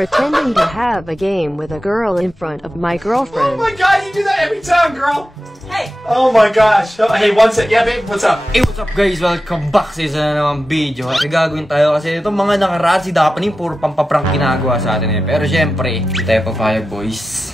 pretending to have a game with a girl in front of my Oh girlfriend. my god, you do that every time, girl! Hey! Oh my gosh. Oh, hey, one sec. Yeah, babe, what's up? Hey, what's up guys? Welcome back sa isa na namang video. May gagawin tayo kasi itong mga nakaraan si Dapaning puro pampaprank ginagawa sa atin eh. Pero syempre, hindi tayo papayag boys.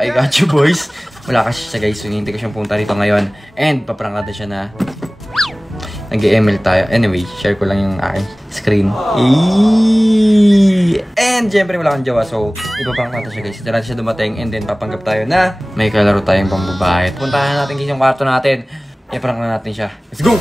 I got you boys. Wala kasi siya guys, so hindi ko siyang punta rito ngayon. And paprank natin siya na nag-ML tayo. Anyway, share ko lang yung aking screen. Eeeeee! And syempre wala kang jawa, so ipaprank natin siya guys. Hindi natin siya dumating and then papanggap tayo na may kalaro tayong pambabae. Puntahan natin guys yung kwarto natin. I-prank na natin siya. Let's go!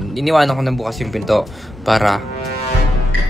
Iniwanan ko na bukas yung pinto para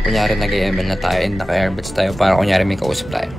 kunyari nag-ML na tayo and naka-airbuds tayo para kunyari may kausap tayo.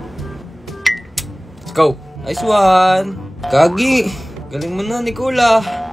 Let's go! Nice one! Gagi! Galing mo na, Nicola!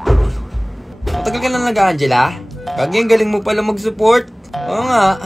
Matagal ka na nag-Angela? Gagi, ang galing mo pala mag-support. Oo nga.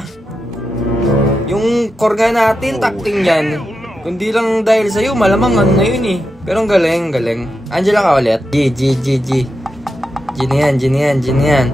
Yung korga natin, takting yan. Kundi lang dahil sa'yo, malamang ano na yun eh. Pero ang galing, galing. Angela ka ulit? G, G, G, G. G na yan, G na yan, G na yan.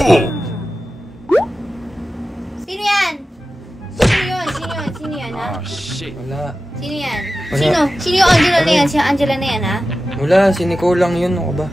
Sino yan, ha? Wala. Sino yan? Wala. Sino? Sino yung Angela na yan? Si Angela na yan, ha? Wala, si Nicole lang yun. Ako ba?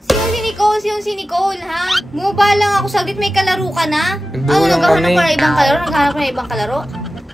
Sino si Nicole? Sino si Nicole, ha? Mobile lang ako saglit. May kalaro ka na? Nagbuo Ano, lang naghahanap kami. ka ng ibang kalaro? Naghahanap ka ng ibang kalaro?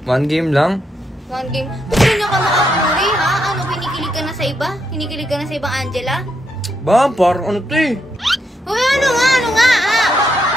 One game lang? One game. Gusto niya ka makapuri, ha? Ano, kinikilig ka na sa iba? Kinikilig ka na sa ibang Angela? Ba, parang ano to eh. Uy, ano nga? Ano nga, ha?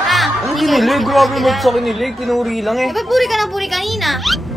Ha? Ano Hindi ka- kinilig? Grabe ba't sa kinilig? Pinuri lang eh. Ba't puri ka na puri kanina?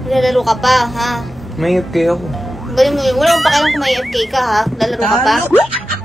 Lalaro ka pa, ha? May FK ako. Galing mo yun. Wala akong pakialam kung may FK ka, ha? Lalaro ka pa?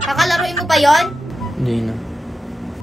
Kakalaruin mo pa yon? Hindi na.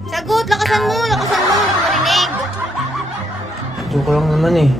Sagot! Lakasan mo! Lakasan mo! Hindi ko marinig! Joke lang naman eh.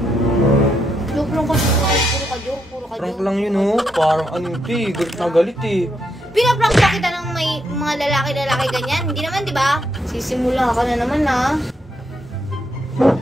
Joke lang kasi. Puro ka joke. Puro ka Prank joke. lang yun oh. Parang ano ito eh. Galit na galit eh. Pinaprank ba kita ng may mga lalaki-lalaki ganyan? Hindi naman, di ba? Sisimula ka na naman, ha? Kaya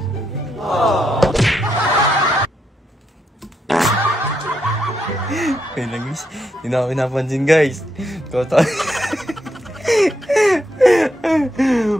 lang guys. Hindi na ako pinapansin guys. Tayo.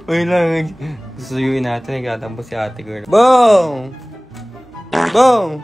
Wait lang. Susuyuin natin. Nagtatampo si ate girl. Bong! Bong!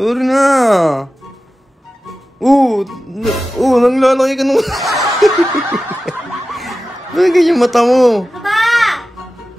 Sorry na. Oo. Oo, nang lalaki ka nung... Bakit ganyan mata mo?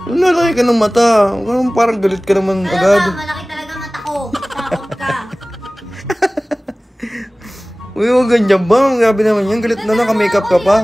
Lalaki ka ng mata. Parang, parang galit ka naman Alam agad. ba, malaki talaga mata ko. Takot ka. Uy, huwag ganyan ba? Grabe naman yan. Galit na naka-makeup ka pa.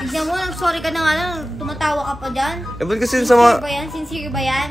Tignan mo, sorry ka na nga lang. Tumatawa ka pa dyan. Eh, ba't kasi Sincere sama... ba yan? Sincere ba yan?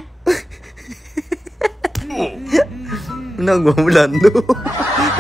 Ginagawa mo, Lando.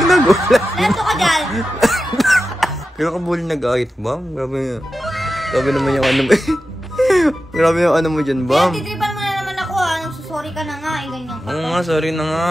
Mo, ka dyan! Kaya ka bully nag-ahit, Bam. Grabe. Grabe naman yung ano mo. Grabe yung ano mo dyan, Kaya Bam. titripan mo na naman ako, ha? Nagsusorry ka na nga, eh, ganyan ka. Oo nga, sorry na nga.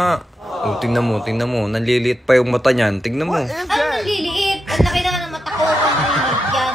Oh, tingnan mo, tingnan mo. Nanliliit pa yung mata niyan. Tingnan mo. Ano naliliit? Ang laki na nga ng mata ko. Ang naliliit yan.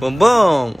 Bambang!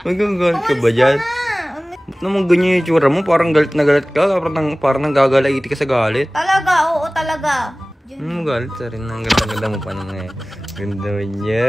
Magagalit ka ba dyan? Ah, Ba't naman ganyan yung tsura mo? Parang galit na galit ka. Parang, parang nanggagalaiti ka sa galit. Talaga, oo talaga. Ano mo galit sa rin? Ang ganda-ganda mo pa naman eh. Ganda mo niya.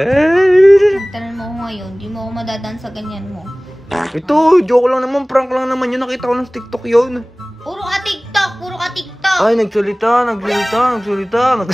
Tanan mo ako ngayon, di mo ako madadaan sa ganyan mo. Ito, joke lang naman. Prank lang naman yun. Nakita ko lang sa TikTok yun. Puro ka TikTok, puro ka TikTok. Ay, nagsalita, nagsalita, nagsalita. Nag...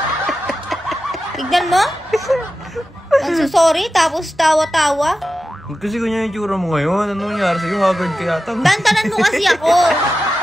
Tignan mo. Nagsusorry, tapos tawa-tawa. Kasi ganyan yung tsura mo ngayon. Ano nangyari sa'yo? Haggard ka yata. Dantanan mo kasi ako.